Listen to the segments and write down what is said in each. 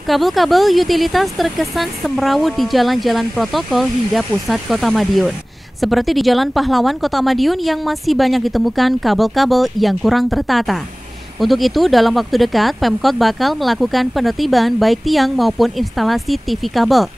Kabel-kabel utilitas terkesan semrawut di jalan-jalan protokol hingga pusat kota Madiun. Seperti di Jalan Pahlawan Kota Madiun yang masih banyak ditemukan kabel-kabel yang kurang tertata. Untuk itu, dalam waktu dekat, Pemkot bakal melakukan penertiban baik tiang maupun instalasi TV kabel.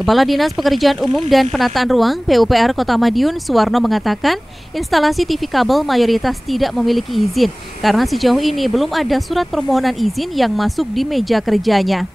Kepala Dinas Pekerjaan Umum dan Penataan Ruang PUPR Kota Madiun Suwarno mengatakan instalasi TV kabel mayoritas tidak memiliki izin karena sejauh ini belum ada surat permohonan izin yang masuk di meja kerjanya.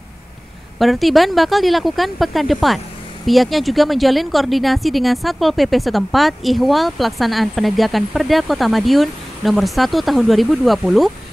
Penertiban bakal dilakukan pekan depan. Pihaknya juga menjalin koordinasi dengan Satpol PP setempat ihwal pelaksanaan penegakan Perda Kota Madiun nomor 1 tahun 2020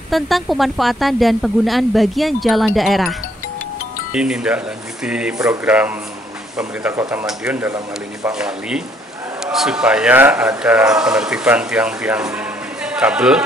tentang pemanfaatan dan penggunaan bagian jalan daerah. Ini tidak lanjuti program pemerintah Kota Madiun dalam hal ini Pak Wali supaya ada penertiban tiang-tiang kabel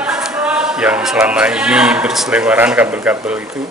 yang selama ini berseliweran kabel-kabel itu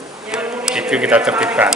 itu kita tertibkan.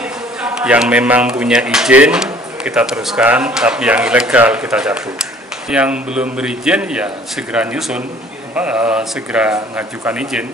Yang memang punya izin kita teruskan tapi yang ilegal kita cabut. Yang belum berizin ya segera nyusun uh, segera ngajukan izin.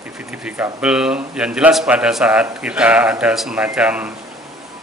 TV-TV kabel yang jelas pada saat kita ada semacam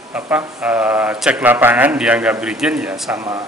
apa uh, cek lapangan dia nggak berizin ya sama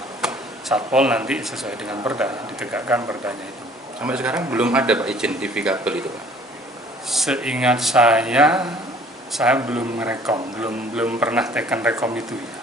satpol nanti sesuai dengan perda ditegakkan perdanya itu. Sampai sekarang belum ada pak izin TV kabel itu pak. Seingat saya saya belum merekom, belum belum pernah tekan rekom itu ya.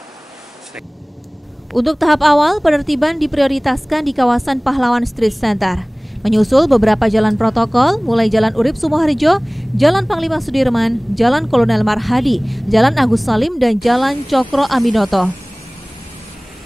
Untuk tahap awal, penertiban diprioritaskan di kawasan Pahlawan Street Center. Menyusul beberapa jalan protokol, mulai Jalan Urip Sumoharjo, Jalan Panglima Sudirman, Jalan Kolonel Marhadi, Jalan Agus Salim, dan Jalan Cokro Aminoto.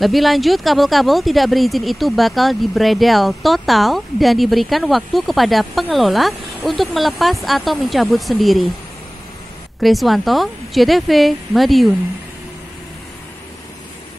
Lebih lanjut, kabel-kabel tidak berizin itu bakal dibredel total dan diberikan waktu kepada pengelola untuk melepas atau mencabut sendiri. Kriswanto, JTV, Madiun.